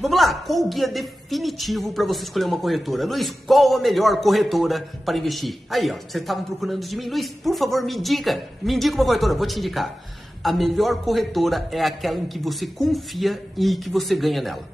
Vamos lá, qual o guia definitivo para você escolher uma corretora? Luiz, qual a melhor corretora para investir? Aí, ó, vocês estavam procurando de mim. Luiz, por favor, me diga, me indica uma corretora, vou te indicar. A melhor corretora é aquela em que você confia e que você ganha nela.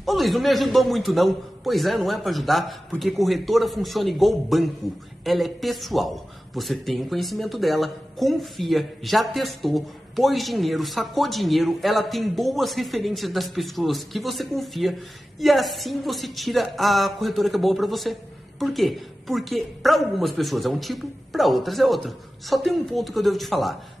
Ô Luiz, não me ajudou muito não. Pois é, não é para ajudar, porque corretora funciona igual banco. Ela é pessoal. Você tem o conhecimento dela, confia, já testou, pôs dinheiro, sacou dinheiro, ela tem boas referências das pessoas que você confia e assim você tira a corretora que é boa para você. Por quê? Porque para algumas pessoas é um tipo, para outras é outro. Só tem um ponto que eu devo te falar.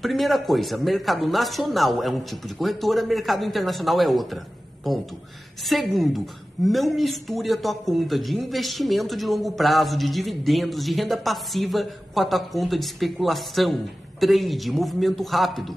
Primeira coisa, mercado nacional é um tipo de corretora, mercado internacional é outra. Ponto. Segundo, não misture a tua conta de investimento de longo prazo, de dividendos, de renda passiva com a tua conta de especulação, trade, movimento rápido.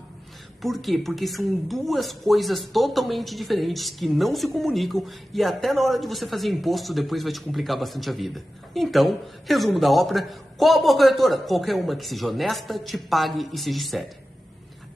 Por quê? Porque são duas coisas totalmente diferentes que não se comunicam e até na hora de você fazer imposto depois vai te complicar bastante a vida. Então, resumo da ópera: qual a boa corretora? Qualquer uma que seja honesta, te pague e seja séria.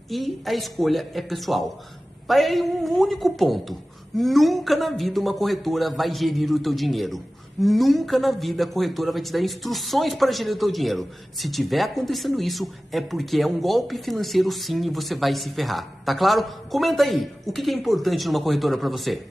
E a escolha é pessoal. Vai aí um único ponto. Nunca na vida uma corretora vai gerir o teu dinheiro. Nunca na vida a corretora vai te dar instruções para gerir o teu dinheiro. Se tiver acontecendo isso, é porque é um golpe financeiro sim e você vai se ferrar. Tá claro? Comenta aí, o que é importante numa corretora para você?